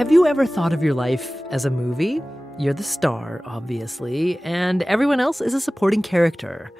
Have you ever thought of your life as a movie? You're the star, obviously, and everyone else is a supporting character.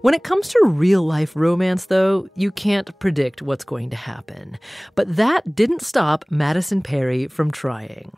When it comes to real life romance, though, you can't predict what's going to happen. But that didn't stop Madison Perry from trying.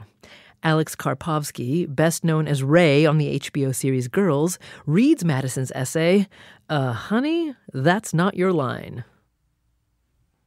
Alex Karpovsky, best known as Ray on the HBO series Girls, reads Madison's essay, Uh, honey, that's not your line.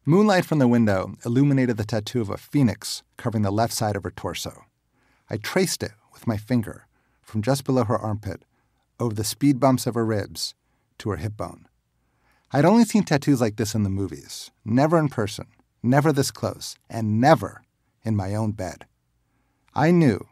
Moonlight from the window illuminated the tattoo of a phoenix covering the left side of her torso. I traced it with my finger from just below her armpit over the speed bumps of her ribs to her hip bone. I'd only seen tattoos like this in the movies, never in person, never this close, and never in my own bed. I knew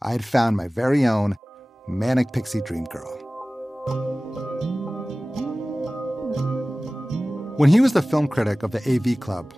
I had found my very own manic pixie dream girl. When he was the film critic of the AV Club,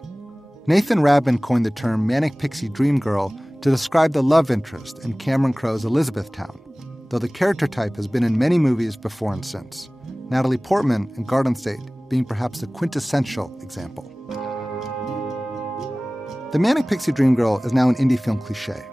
Nathan Rabin coined the term manic pixie dream girl to describe the love interest in Cameron Crowe's Elizabethtown, though the character type has been in many movies before and since. Natalie Portman in Garden State being perhaps the quintessential example. The Manic Pixie Dream Girl is now an indie film cliche,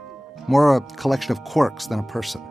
more a collection of quirks than a person,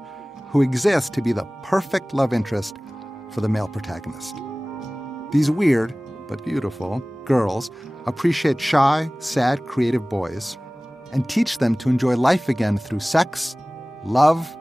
who exists to be the perfect love interest for the male protagonist. These weird, but beautiful, girls appreciate shy, sad, creative boys and teach them to enjoy life again through sex, love,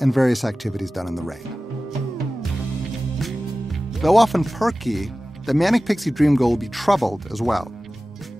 and various activities done in the rain. Though often perky, the Manic Pixie Dream Girl will be troubled as well.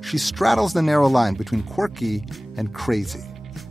She straddles the narrow line between quirky and crazy,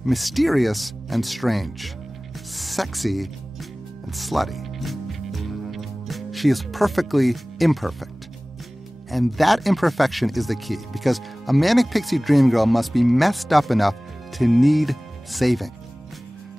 mysterious and strange, sexy and slutty. She is perfectly imperfect. And that imperfection is the key because a manic pixie dream girl must be messed up enough to need saving.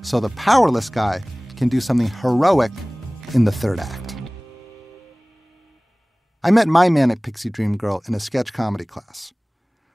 So the powerless guy can do something heroic in the third act. I met my manic pixie dream girl in a sketch comedy class.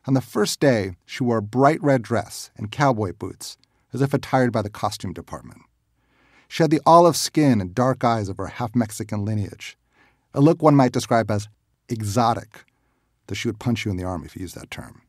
On the first day, she wore a bright red dress and cowboy boots, as if attired by the costume department. She had the olive skin and dark eyes of her half Mexican lineage, a look one might describe as exotic, that she would punch you in the arm if you used that term.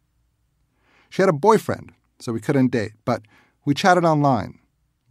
She had a boyfriend, so we couldn't date, but we chatted online,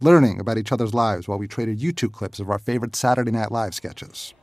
learning about each other's lives while we traded YouTube clips of our favorite Saturday Night Live sketches.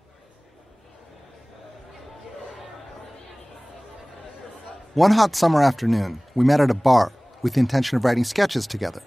One hot summer afternoon, we met at a bar with the intention of writing sketches together,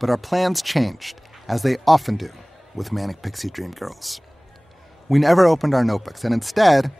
but our plans changed, as they often do with Manic Pixie Dream Girls. We never opened our notebooks and instead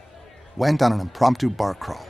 went on an impromptu bar crawl.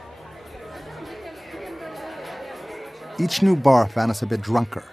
Each new bar found us a bit drunker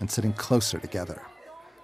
and sitting closer together.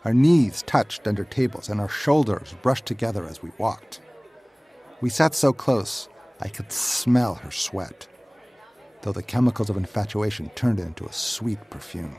Our knees touched under tables and our shoulders brushed together as we walked. We sat so close, I could smell her sweat though the chemicals of infatuation turned it into a sweet perfume.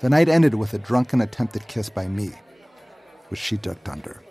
The night ended with a drunken attempted kiss by me, which she ducked under.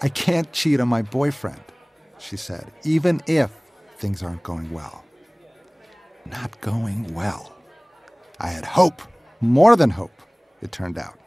I can't cheat on my boyfriend, she said, even if things aren't going well. Not going well. I had hope, more than hope, it turned out.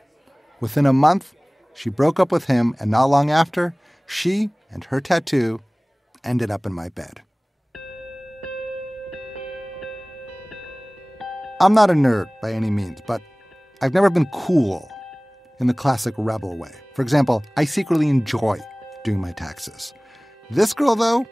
Within a month, she broke up with him, and not long after, she and her tattoo ended up in my bed. I'm not a nerd by any means, but I've never been cool in the classic rebel way. For example, I secretly enjoy doing my taxes. This girl, though,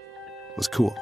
was cool.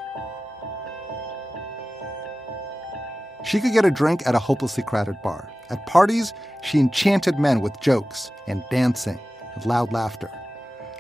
She could get a drink at a hopelessly crowded bar. At parties, she enchanted men with jokes and dancing and loud laughter.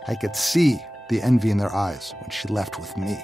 I could see the envy in their eyes when she left with me.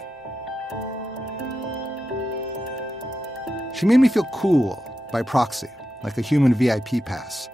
She made me feel cool by proxy, like a human VIP pass.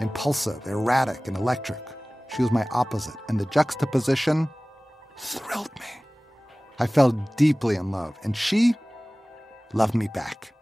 Impulsive, erratic, and electric. She was my opposite, and the juxtaposition thrilled me. I fell deeply in love, and she loved me back.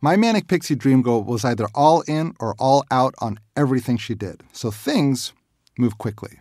My manic pixie dream girl was either all in or all out on everything she did, so things moved quickly.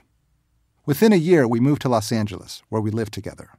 Within a year, we moved to Los Angeles, where we lived together.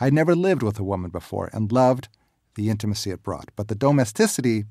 I'd never lived with a woman before and loved the intimacy it brought, but the domesticity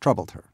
troubled her.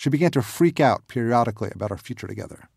She began to freak out periodically about our future together.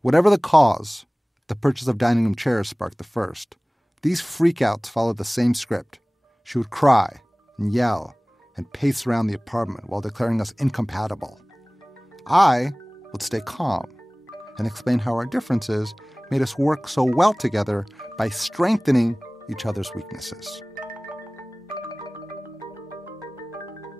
Whatever the cause, the purchase of dining room chairs sparked the first. These freakouts followed the same script. She would cry and yell and pace around the apartment while declaring us incompatible. I would stay calm and explain how our differences made us work so well together by strengthening each other's weaknesses.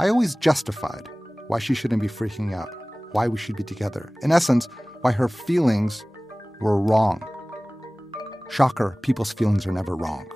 I always justified why she shouldn't be freaking out, why we should be together. In essence, why her feelings were wrong. Shocker, people's feelings are never wrong.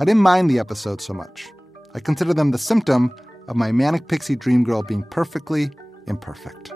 I didn't mind the episodes so much. I consider them the symptom of my manic pixie dream girl being perfectly imperfect.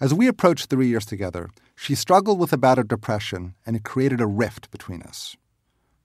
As we approached three years together, she struggled with a bout of depression and it created a rift between us.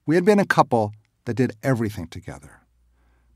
We had been a couple that did everything together,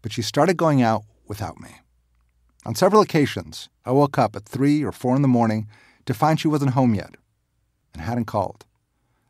but she started going out without me. On several occasions, I woke up at three or four in the morning to find she wasn't home yet and hadn't called.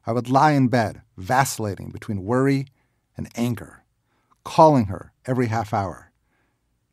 I would lie in bed, vacillating between worry and anger, calling her every half hour.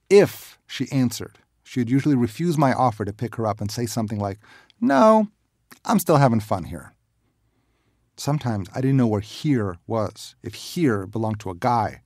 If she answered, she would usually refuse my offer to pick her up and say something like, No, I'm still having fun here. Sometimes I didn't know where here was, if here belonged to a guy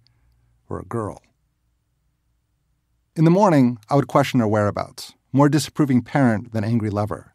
or a girl. In the morning, I would question her whereabouts, more disapproving parent than angry lover,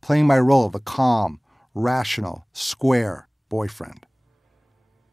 playing my role of a calm, rational, square boyfriend.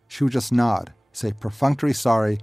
She would just nod, say perfunctory sorry,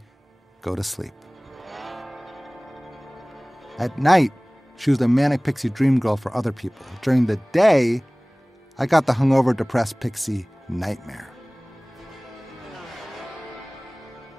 go to sleep. At night, she was the manic pixie dream girl for other people. During the day, I got the hungover, depressed pixie nightmare.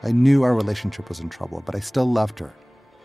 I knew our relationship was in trouble, but I still loved her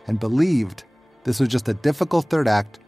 and believed this was just a difficult third act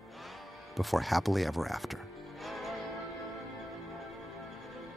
before happily ever after.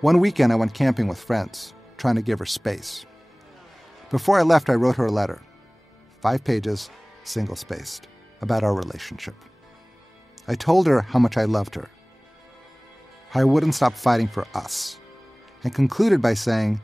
One weekend, I went camping with friends, trying to give her space. Before I left, I wrote her a letter, five pages, single spaced about our relationship. I told her how much I loved her, I wouldn't stop fighting for us, and concluded by saying,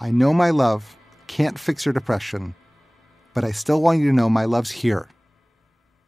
I know my love can't fix your depression, but I still want you to know my love's here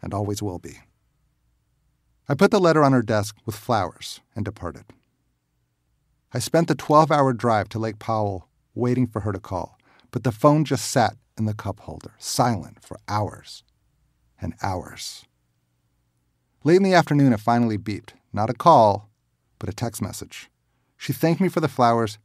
and always will be. I put the letter on her desk with flowers and departed. I spent the 12 hour drive to Lake Powell waiting for her to call, but the phone just sat in the cup holder, silent for hours and hours. Late in the afternoon, it finally beeped. Not a call, but a text message. She thanked me for the flowers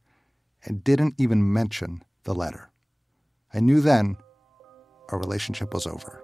and didn't even mention the letter. I knew then our relationship was over.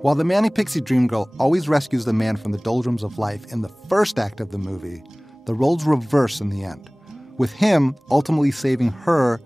While the Manic Pixie Dream Girl always rescues the man from the doldrums of life in the first act of the movie, the roles reverse in the end, with him ultimately saving her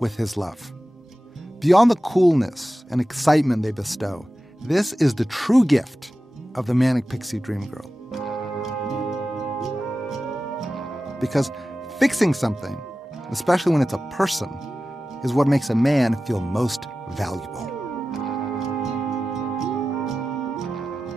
with his love. Beyond the coolness and excitement they bestow, this is the true gift of the Manic Pixie Dream Girl. Because fixing something, especially when it's a person, is what makes a man feel most valuable.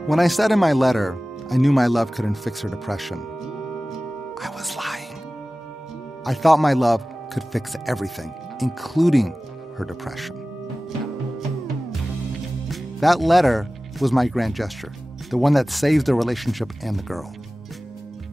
When I said in my letter, I knew my love couldn't fix her depression, I was lying. I thought my love could fix everything, including her depression. That letter was my grand gesture, the one that saved the relationship and the girl.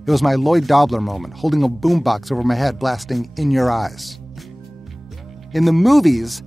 It was my Lloyd Dobler moment, holding a boombox over my head, blasting In Your Eyes. In the movies,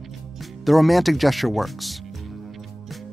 the romantic gesture works,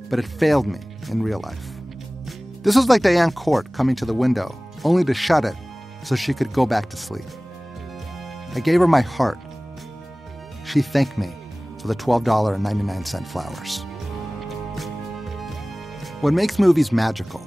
but it failed me in real life. This was like Diane Court coming to the window, only to shut it so she could go back to sleep. I gave her my heart. She thanked me for the $12.99 flowers. What makes movies magical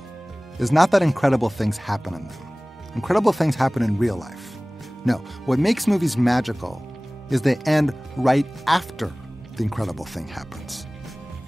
is not that incredible things happen in them. Incredible things happen in real life. No, what makes movies magical is they end right after the incredible thing happens.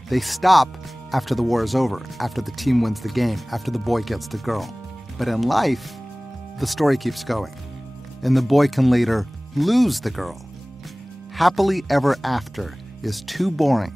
They stop after the war is over, after the team wins the game, after the boy gets the girl. But in life, the story keeps going, and the boy can later lose the girl happily ever after is too boring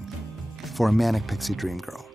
for a manic pixie dream girl.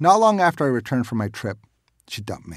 Not long after I returned from my trip, she dumped me.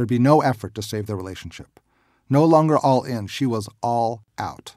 There'd be no effort to save the relationship. No longer all in, she was all out.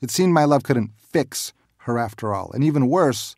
It seemed my love couldn't fix her after all, and even worse,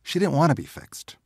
she didn't want to be fixed.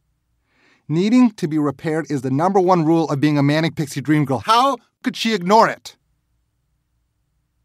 Needing to be repaired is the number one rule of being a manic pixie dream girl. How could she ignore it?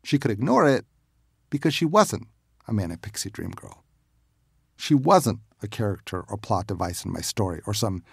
She could ignore it because she wasn't a manic pixie dream girl. She wasn't a character or plot device in my story or some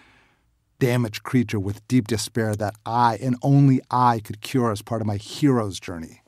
damaged creature with deep despair that I and only I could cure as part of my hero's journey.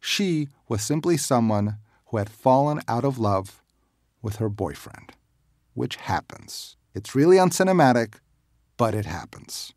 She was simply someone who had fallen out of love with her boyfriend, which happens. It's really uncinematic, but it happens.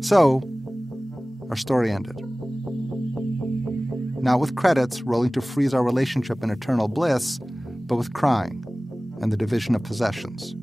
So, our story ended. Not with credits rolling to freeze our relationship in eternal bliss, but with crying and the division of possessions.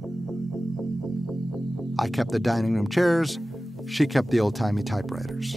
I kept the dining room chairs, she kept the old timey typewriters.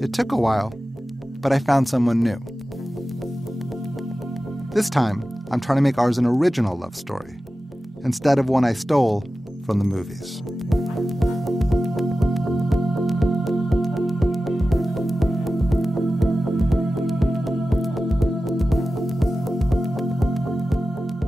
It took a while, but I found someone new. This time, I'm trying to make ours an original love story, instead of one I stole from the movies.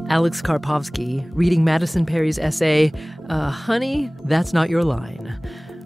Alex Karpovsky reading Madison Perry's essay, uh, Honey, That's Not Your Line.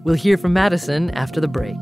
We'll hear from Madison after the break.